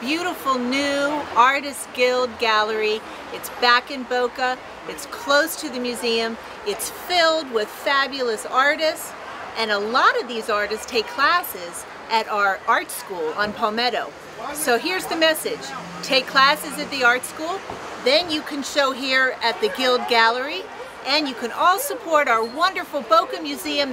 beautiful new Artist Guild Gallery. It's back in Boca. It's close to the museum. It's filled with fabulous artists. And a lot of these artists take classes at our art school on Palmetto. So here's the message. Take classes at the art school, then you can show here at the Guild Gallery, and you can all support our wonderful Boca Museum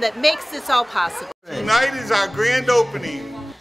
that makes this all possible. Tonight is our grand opening.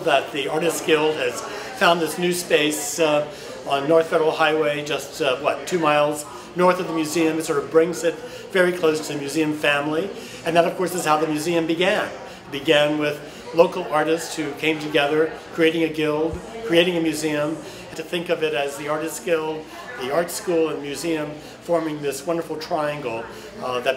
That the Artists Guild has found this new space uh, on North Federal Highway, just uh, what, two miles north of the museum. It sort of brings it very close to the museum family. And that, of course, is how the museum began. It began with local artists who came together, creating a guild, creating a museum, to think of it as the Artists Guild, the art school and museum forming this wonderful triangle uh, that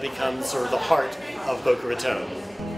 becomes sort of the heart of Boca Raton.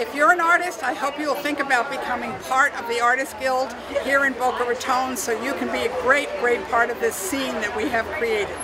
If you're an artist, I hope you'll think about becoming part of the Artist Guild here in Boca Raton so you can be a great, great part of this scene that we have created.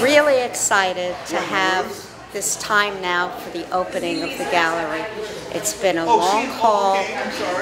Really excited to have this time now for the opening of the gallery. It's been a long haul,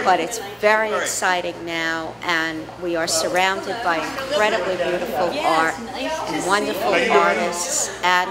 but it's very exciting now, and we are surrounded by incredibly beautiful art and wonderful artists, and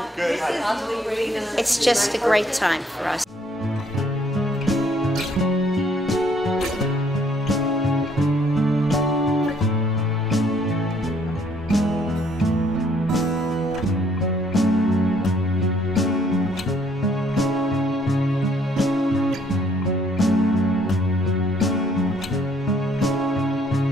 it's just a great time for us.